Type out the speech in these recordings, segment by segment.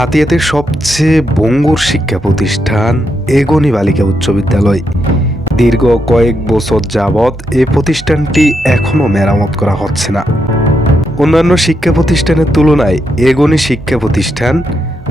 হাতিয়াতের সবচেয়ে বঙ্গুর শিক্ষা প্রতিষ্ঠান এগনি বালিকা উচ্চ বিদ্যালয়। দীর্ঘ কয়েক বছর যাবৎ এ প্রতিষ্ঠানটি এখনও মেরামত করা হচ্ছে না। অন্যান্য শিক্ষা প্রতিষ্ঠানের তুলনায় এগনি শিক্ষা প্রতিষ্ঠান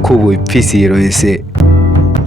খুবই পিছিয়ে রয়েছে।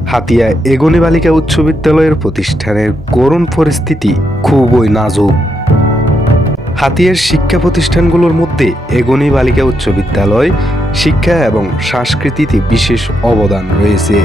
হাতিয়া এগনি বালিকা উচ্চ বিদ্যালয়ের প্রতিষ্ঠানের করুণ পরিস্থিতি খুবই নাজুক। হাতিয়ার শিক্ষা প্রতিষ্ঠানগুলোর মধ্যে এগনি বালিকা উচ্চ বিদ্যালয়, শিক্ষা এবং সংস্কৃতিতে বিশেষ অবদান রয়েছে।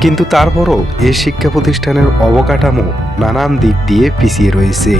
কিন্তু তারপরও এই শিক্ষা প্রতিষ্ঠানের অবকাঠামো নানান দিক দিয়ে পিছিয়ে রয়েছে।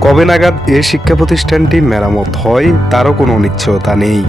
কবে নাগাদ এ শিক্ষা প্রতিষ্ঠানটি মেরামত হয়, তারও কোনো নিশ্চয়তা নেই।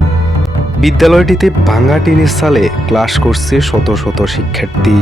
বিদ্যালয়টিতে ভাঙা টিনের সালে ক্লাস করছে শত শত শিক্ষার্থী।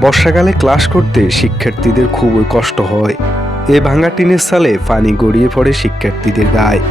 বর্ষাকালে ক্লাস করতে শিক্ষার্থীদের খুবই কষ্ট হয়। এ ভাঙা টিনের সালে পানি গড়িয়ে পড়ে শিক্ষার্থীদের গায়ে।